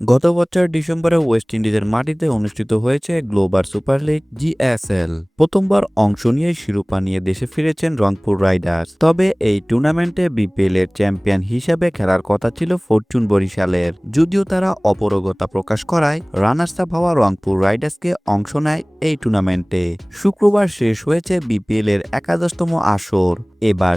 গত বছর ডিসেম্বরে ওয়েস্ট ইন্ডিজের মাটিতে অনুষ্ঠিত হয়েছে গ্লোবাল সুপার লিগ জিএসএল। প্রথমবার অংশ নিয়ে শিরোপা নিয়ে দেশে ফিরেছেন রংপুর রাইডার্স। তবে এই টুর্নামেন্টে বিপিএল এর চ্যাম্পিয়ন হিসেবে খেলার কথা ছিল ফরচুন বরিশালের। যদিও তারা অপরগতা প্রকাশ করায় রানার্স আপ হওয়া রংপুর রাইডার্সকে অংশ নেয় এই টুর্নামেন্টে। শুক্রবার শেষ হয়েছে বিপিএল এর একাদশতম আসর। এবার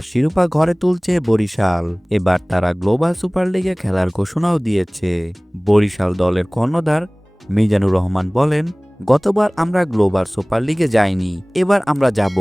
শিরোপা ঘরে তুলছে বরিশাল। এবার তারা গ্লোবাল সুপার লিগে খেলার ঘোষণাও দিয়েছে। বরিশাল দলের কর্ণধার মিজানুর রহমান বলেন, গতবার আমরা গ্লোবাল সুপার লিগে যাইনি, এবার আমরা যাব।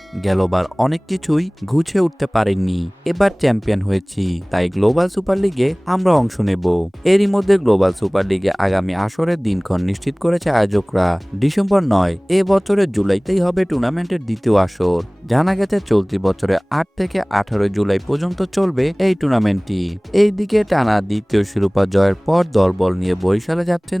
গেলবার অনেক কিছুই ঘুছে উঠতে পারেননি। এবার চ্যাম্পিয়ন হয়েছি, তাই গ্লোবাল সুপার লিগে আমরা অংশ নেব। এরই মধ্যে গ্লোবাল সুপার লিগে আগামী আসরের দিনক্ষণ নিশ্চিত করেছে আয়োজকরা। ডিসেম্বর নয়, এ বছরের জুলাইতেই হবে টুর্নামেন্টের দ্বিতীয় আসর। জানা গেছে চলতি বছরে আট থেকে আঠারো জুলাই পর্যন্ত চলবে এই টুর্নামেন্টটি। এইদিকে টানা দ্বিতীয় শিরোপা জয়ের পর দলবল নিয়ে বরিশালে যাচ্ছেন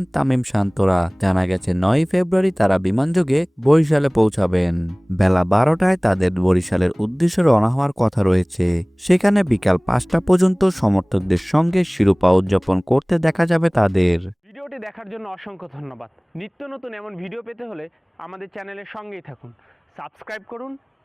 তামিম শান্তরা। জানা গেছে নয় ফেব্রুয়ারি তারা বিমানযোগে বরিশালে পৌঁছাবেন। বেলা বারোটায় তাদের বরিশালের উদ্দেশ্যে রওনা হওয়ার কথা রয়েছে। সেখানে বিকাল পাঁচটা পর্যন্ত সমর্থকদের সঙ্গে শিরোপা উদযাপন করতে দেখা যাবে তাদের। ভিডিওটি দেখার জন্য অসংখ্য ধন্যবাদ। নিত্য নতুন এমন ভিডিও পেতে হলে আমাদের চ্যানেলের সঙ্গেই থাকুন। সাবস্ক্রাইব করুন